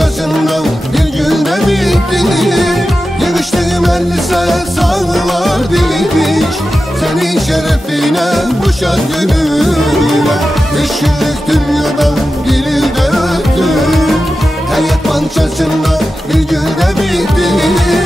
saçından bir güne bittiğini Yemiştim ellise sağlar dilik Senin şerefine bu şad gününe Yeşillik dünyadan dili de öptüm Hayat pançasından bir güne bittiğini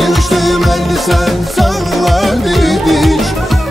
Yemiştim ellise sağlar dilik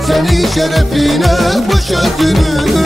Senin şerefine bu şad gününe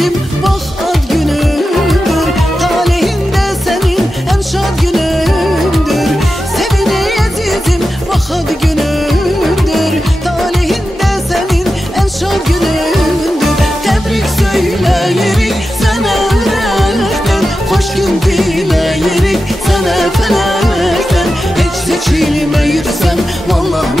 günündür Tebrik söyleyirik sana yürekten Hoş gün dileyirik sana felekten Hiç seçilmeyirsen vallah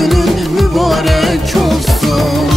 günün mübarek olsun.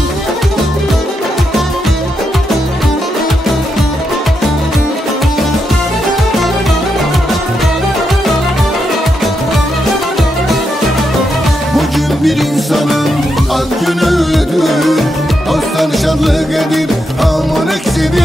Bugün bir insanın ad günüdür. Dosttan şanlık edir aman eksidir.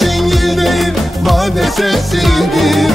Çengil değil bade sesidir.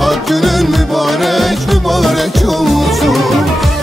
Ad günün mübarek mübarek olsun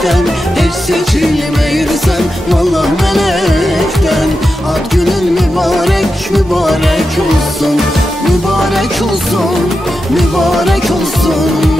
felekten Hiç seçilmeyirsen vallah melekten. Ad günün mübarek mübarek olsun Mübarek olsun mübarek olsun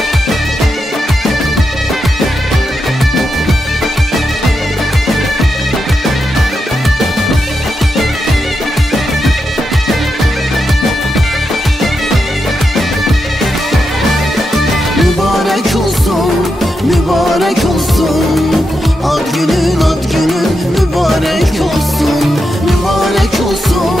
olsun Mübarek olsun. Ad günün ad günün mübarek olsun. Mübarek olsun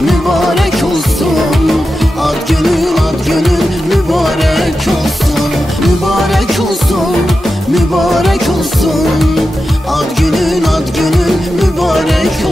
Mübarek olsun. Ad günün ad günün mübarek olsun. Mübarek olsun Mübarek olsun. Ad günün ad günün mübarek olsun